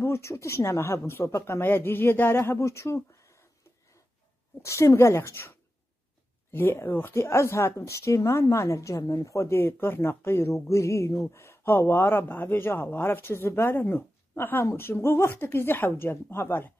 هەبوو چوو تش نەمە هەبوون سۆپەکەمەیە دیژیە دارە هەبوو چوو. تشتیم گەلێک چوو. لێ وقتی ئەز هاتم تشتیمانمانە جە من خۆدێ کڕنە قیر و گرین و هاوارە بابێژە هاوارە چ زبالە نو. هەمووشم گو وەختێکی زی حەوجە هەبالە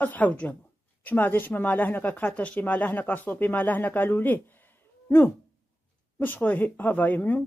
ئەس حەوجە بوو. چما دێشمە مالە هەنەکە کاتەشتی مالە هەنەکە سۆپی مالە هەنەکە لولێ نو. مش خۆی هەڤایی من و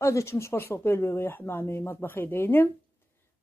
ئەدە چمش خۆ سۆپێ لێوەیە حمامی مەطبەخی دەینم.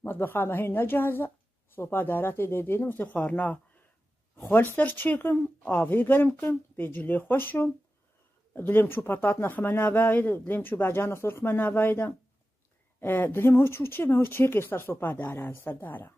مەطبەخامە هەی نەجازە سۆپا داراتی دەدێنم سی خواردنا خۆل سەر چێکم ئاوی گەرمکم پێجلێ خۆشم دلێم چوو پەتات نەخمە نابایە دلێم چوو باجانە سرخمە نابایدە دلێم هۆ چوو چێمە هۆ چێکی سەر سۆپا دارە سەردارە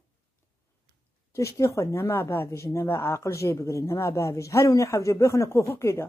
تشتی خۆ نەما باوێژ نەما عقل ژێ بگرن نەما باوێژ هەرونی حەوجە بخنە کۆخۆکێدا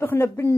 بخنە بن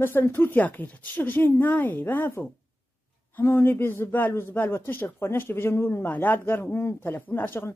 مثلا تووتیاکەیت تشک ژێ نایە بەهەفوو هەمونی بێ زبال و زبال و تشک خۆ نشتی بژە نون مالات گەر تەلەفۆن عشقن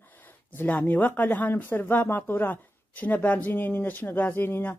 زلامی وەقە لە هاانم سەروا ماتۆرا چنە بانزینێنی نەچنە گازێنینە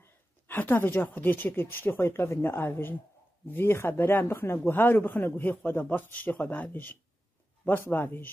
حتا بجا خودێکێکی تشتی خۆی کەون نە ئاوێژن وی خەبەران بخنە گوهار و بخنە گوهی خۆدا بەس تشتی خۆ باێژ بەس باێژ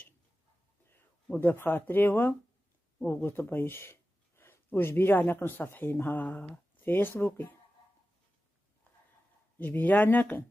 و دەبخاترێەوە و گوتە بەیش وش بیران نەکەن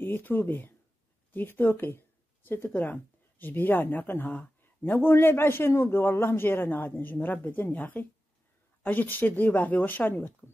سەفحیمها فێسبووکی ژبیران نەکەن یوتوبێ تیکتۆکی ستگرام ژبیران نەکەن ها نەگوون لێ باشێن و بوەڵام ژێرە نادن ژمرە بدن یاخی ئەجی تشتێ دی باێ وەشانی وەتکم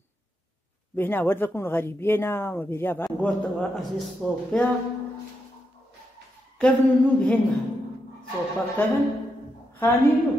بهنا وەدەکن غەریبیێنا وەبیریا گۆتەوە ئەزیز سۆپیا کەفن و بهێنە سۆپەکەن خانی و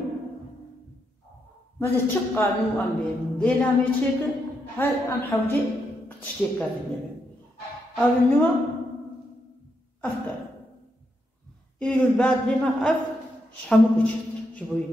مەزە چ قانون ئەم بێن دێنامێ چێکرد هەر ئەم حەوجێ تشتێککە بنێن ئەو نووە ئەفکە ئیر بعد لێمە ئەف هەموو بچێتر ji بووی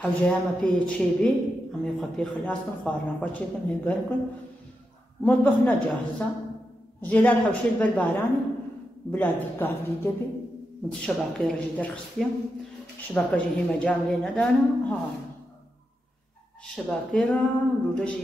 حەوجەیامە پێ چێبێ ئەمێ خۆ پێ خلاستن خواردنەخوا چێکن هێگەرکن مطبخ نەجاهزە ژێلار حەوشێت بەر بارانە بلادی کافری دەبێ من شەباکەی ڕژی دەرخستیە شباکەژی هێمەجام لێ نەدانە ها. شباکێرە لوودەژی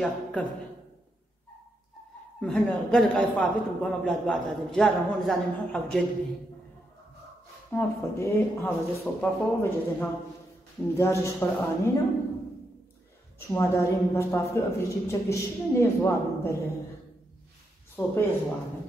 یاکەبێ هەنە گەلک ئای خوابێت و گۆمە بلات بادا دەب جارە هۆ نزانم هەم حەوجەت بێ خودێ هاوەزە سۆپاخۆ بەجدنها داریش قورآانینە شمادارین بەرتافکە ئەفریجی بچەکیشنە لێ زوانم بەرێ سۆپەیە زوانم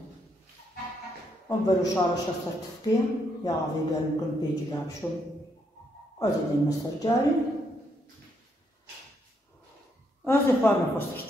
ئەم بەر و شارە شەسەر تفکێ یا ئاوی گەرمکن پێجی دابشم ئەزی دێمە سەرجاری ئازی خوارنە خۆسترچ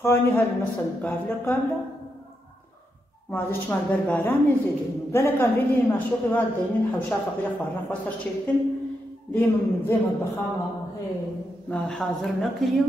خانی هەر مەسەل قابلە قابلە مازشمان بەر بارانێ زێدین گەلەکان بینی ماشۆقی وا دەینین حوشا فەقیرە خواردن خۆسەر چێکن لێ من بێمە بەخاوە ما حاضر نەکردی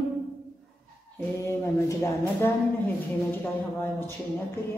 هێمە مەجلا نەدانین هێ هێمەجلای هەوایمە چی نەکردی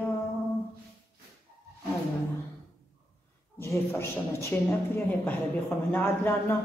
جێ فەرشەمە چێ نەکردی هێ قەهرەبی خۆمە نەعادلانە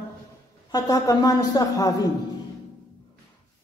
هەتا کەمانە سەف هاوین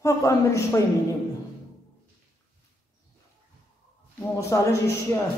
هەق ئەمریش خۆی منێ وصالجي الشيء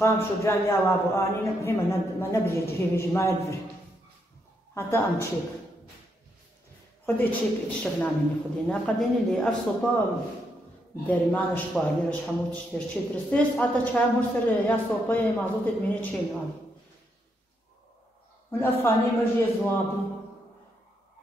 قام شجران يا وابو اني هي ما نبري هي ما يدبر حتى ام تشيك خدي تشيك تشتغلنا مني خدي ناقدين اللي افصل درمان شخوالي رش حمود تشتر شي ترسيس حتى تشام هسر يا صوبي مازوت مني تشينوان والافغاني مجي زوابي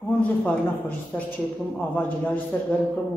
اون زی خوار نخوش استر چیکم آوا جلال استر گرم کم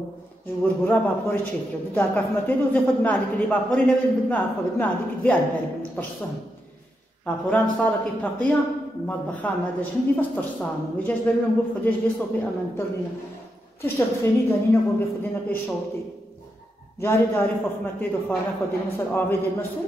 زور گورا با پور چیکر در کفمتی دو زی خود معدی کلی با پوری نوید بد ما خود بد معدی کد بیاد بود ترسان با که صالکی فقیه مطبخا مدش هندی بس ترسان وجاز بلون بود خودش بیسو بی امن ترنینا تشتغل خیلی دنینا بود بی خودینا بی شورتی جاری داری خخمتی دو خوانه خود دیل مصر آبی دیل مصر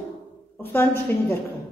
اصلا مشکنی درکن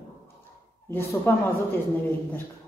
لسوپا مازوت از نویل درکن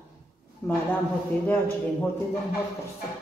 مالام هو تيدا جليم هو تيدا هو ترسان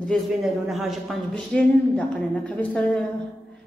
دبێز بێنە لەونەهاژی قەنج بشتێنن داقەنە نەکەبێ سەر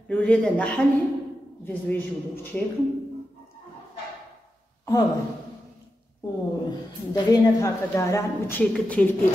لولێدە نەحەلی بێزوێژ و چێکم دەبێنە هاکەداران و چێکرد تێلکێ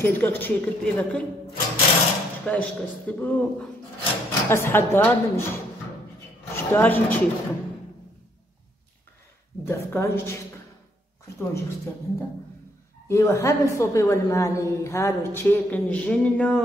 تێلگە چێکرد پێ بەکرد شکایش کەست بوو ئەس حەدادنش شکاژی چێکم دەفکاری چێک کردۆنجی خستیان هەندە ئێوە هەبن سۆپی وەلمانی هارو چێکن ژنن و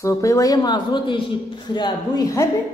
سۆپی وەیە مازۆتێکی خراببووی هەبن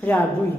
خراببووی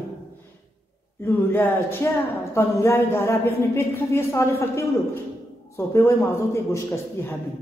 لولا چیا؟ قەنورای دارا بێخنە پێت کەفێ ساڵی خەڵکی ولو سۆپی وەی مازۆتی گۆشکەستی هەبن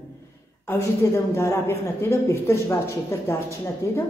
ئەوژی تێدەم دارا بێخنە تێدا بهترش با چێتر دارچنە تێدا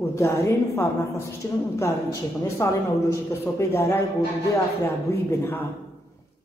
و دارێن فارناخواستن و کارن چێکن ێ ساڵی نەولۆژی کە سۆپی دارای بۆ بێ ئاخراببووی بنها.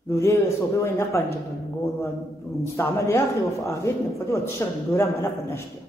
سۆپێ وەی نەقەنج بن گۆن مستعمل ياخذ وفاء فدوا تشتغل دورا ما نقل نشتي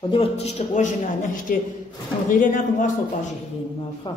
فدوا تشتغل وجنا نهشتي غير ناكل واصل طاجي هلين ما خا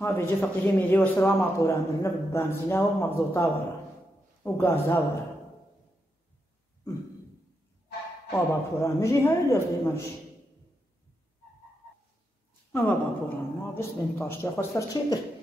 ها بيجي فقيري ميري وسروا مع طورا من بنزينا ومبزوطا ورا وغازا ورا بابا پورا مجي هاي اللي يصير ماشي ما بابا پورا ما بس من طاش يا خسر شكر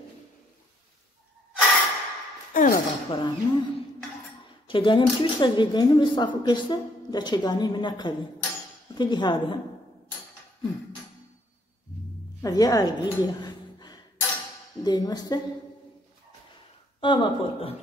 انا بابا پورا چدانیم چوش از بدانیم صافو کشته دا چدانی من قلی کدی هذا ها هذه أرجي دي دين مستر أما بوردون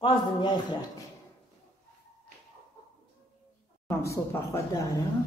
قاصد دنيا إخراك مام صوبا خدارا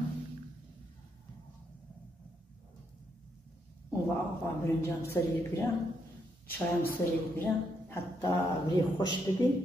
وبابا برنجان سري بيرا چايم سري بيرا حتى بري خوش ببي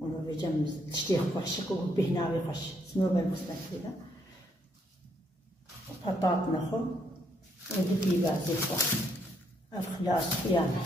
ولو بجم تشتيه خوش كو بهناوي خوش سنو بالمستكفيدا بطاط نخو ودبي بازي خوش الخلاص خيانة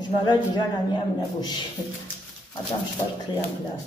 جمالا جيران عني أمن أبوش حتى مشتر كريان خلاص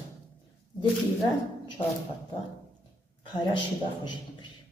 دبي با چهار بطاط كاراشي با خوش نكري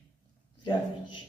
فرافيش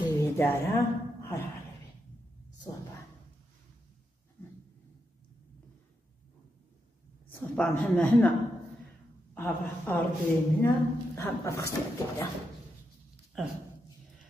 دفي دارا هاي حلبي صوبان صوبان هما هذا أرضي منا هم أفخصنا كده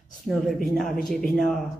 سنوبر بهنا بيجي بهنا.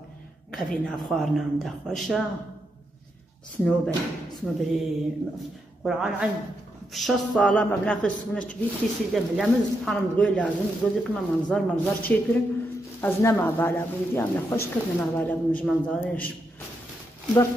كفينا أفخارنا مدخوشة سنوبر سنوبر قرآن عن شخص صالة ما بناخذ سمنة بيت كيسي دم لمن سبحان تقول لازم. تقول ما منظر منظر شكل از نما بالا بودی ام نخوش کرد نما بالا بمش منظرش بر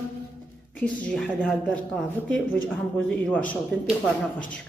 کیس جی حد هال بر طافقی وج اهم گوز ایرو شوتن بی خوار نخوش چک.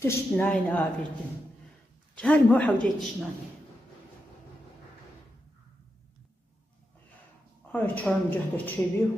تشت ناین آبیتن. جهل مو حوجي تشناني هاي چایم جهده چی بیو؟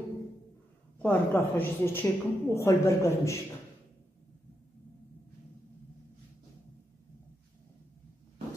قارقا خوشیزی چیکم و خل برگر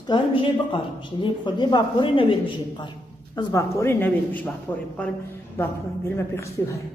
مشکم قال مشي بقر مش اللي بخدي باقوري نبيل مشي بقر بس باقوري نبيل مش باقوري بقر باقوري بيل ما بيخسيو هاي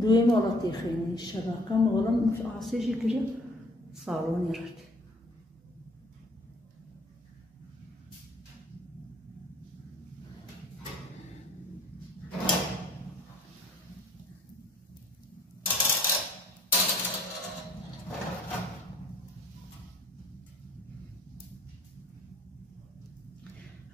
دوی مالتی خیلی شبکه مغلم عاصیشی کجا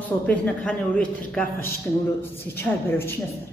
صوبيهنا كان يوري تركا خشكن ولو سيشار بروش نسر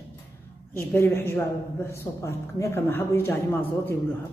جبري بحجوا بصوبات كم يكا ما حبوا يجعلي ما زوطي ولو هب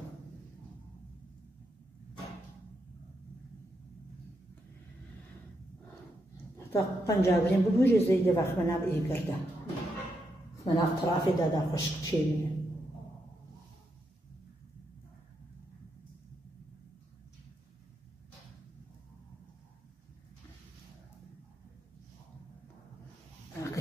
تا پنجابرين ببوجه زيدي بخمنا بإيه كرده من اطراف دادا خشك شيء منه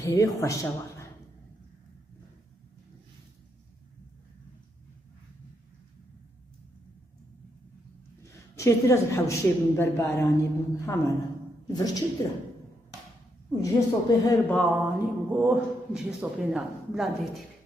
هەیە خۆشەوە از ئەس بون بر بارانی بون همانا زر چێترە جێ سۆپی سوپی بۆ جێ دیتی بی.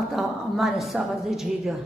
اتا امان ساقا زی جێدا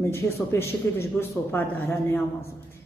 من جێ سوپی شکی دەش بۆ سۆپار دارانەیە مازڵی